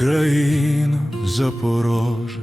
Україно, Запороже,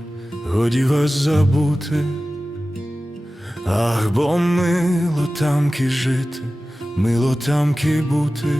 годі вас забути, ах, бо мило тамки жити, мило тамки бути,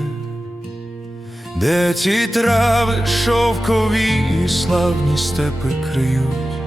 де ті трави шовкові і славні степи криють,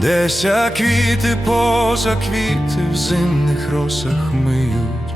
де ся квіти поза квіти в зимних росах миють.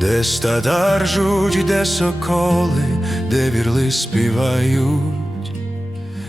Де стада ржуть, де соколи, де вірли співають,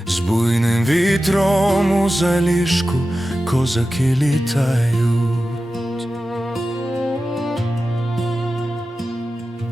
з буйним вітром у заліжку козаки літають.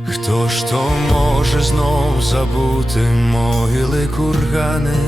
Хто ж то може знов забути могили кургани,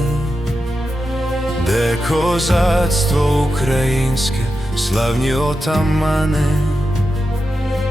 де козацтво українське, славні отамани.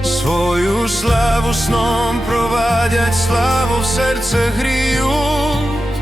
Свою славу сном провадять, славу в серце гріють,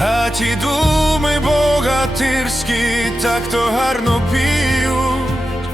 а ті думи богатирські так то гарно піють,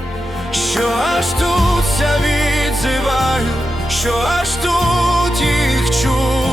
що аж тут ся відзивають, що аж тут їх чути,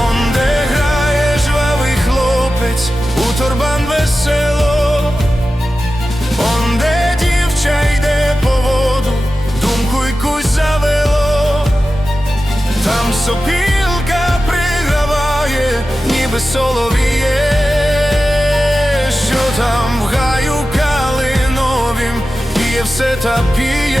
все та п'є,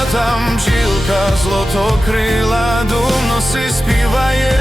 а там бджілка злотокрила думно си співає,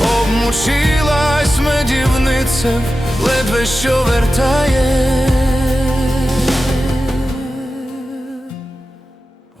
обмучилась медівниця, ледве що вертає.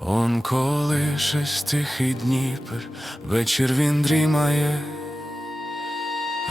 Он колише тихий Дніпер, вечір він дрімає,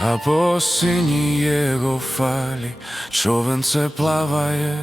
а по синій його фалі човен це плаває.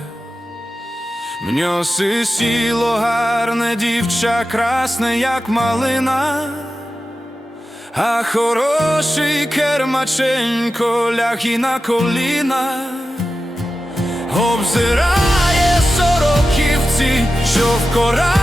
В ньоси сіло гарне дівча, красне, як малина, а хороший кермаченько ляг і на коліна, обзирає сороківці, що в коралі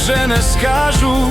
вже не скажу.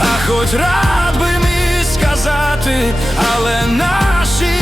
А хоч рад би міг сказати, але наші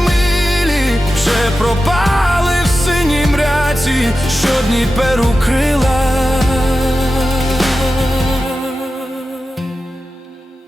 милі вже пропали в синій мряці, що Дніпер укрила.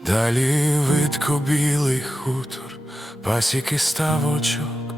Далі видко білий хутор, пасіки ставочок.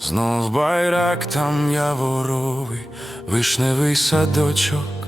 Знов байрак там яворовий, вишневий садочок.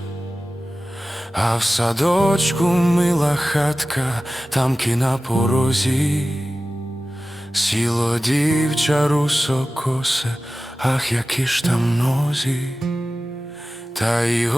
А в садочку мила хатка, там на порозі, сіло дівча русокосе, ах, які ж там нозі, та й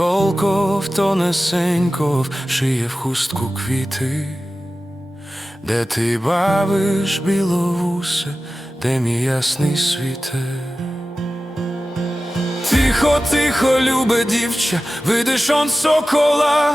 в тонесенько шиє в хустку квіти, де ти бавиш біловусе, де мій ясний світе. Тихо, тихо, любе дівча, видиш он сокола,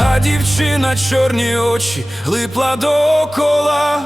а дівчина чорні очі липла докола.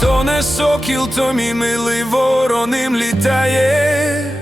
То не сокіл, то мій милий вороним літає,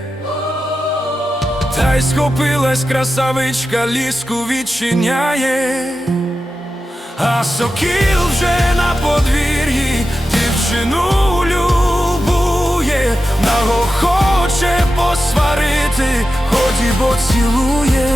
та й схопилась красавичка, ліску відчиняє, а сокіл вже на подвір'ї дівчину любує, наго хоче посварити, ході бо цілує.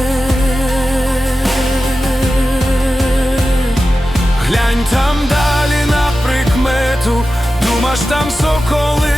Глянь там далі на прикмету, думаш там соколи,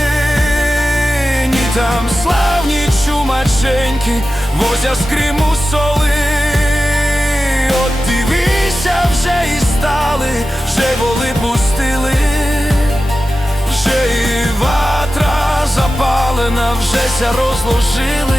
ні там славні чумаченьки, возя з Криму соли. От дивися, вже і стали, вже воли ся розложили.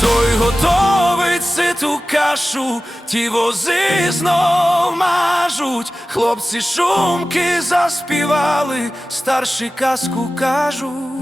Той готовить ситу кашу, ті вози знов мажуть, хлопці шумки заспівали, старші казку. кажуть.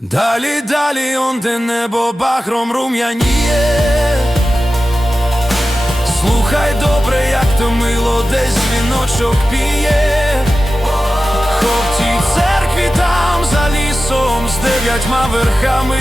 Далі, далі, он де небо багром рум'яніє. Слухай добре, як то мило, десь дзвіночок піє. Верхами.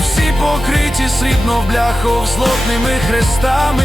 Всі покриті срібно бляхов злотними хрестами.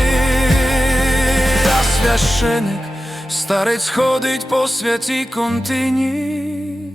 А священик, старець ходить по святій контині.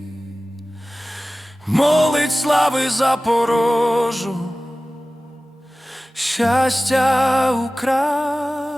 Молить слави Запорожу, щастя Україні.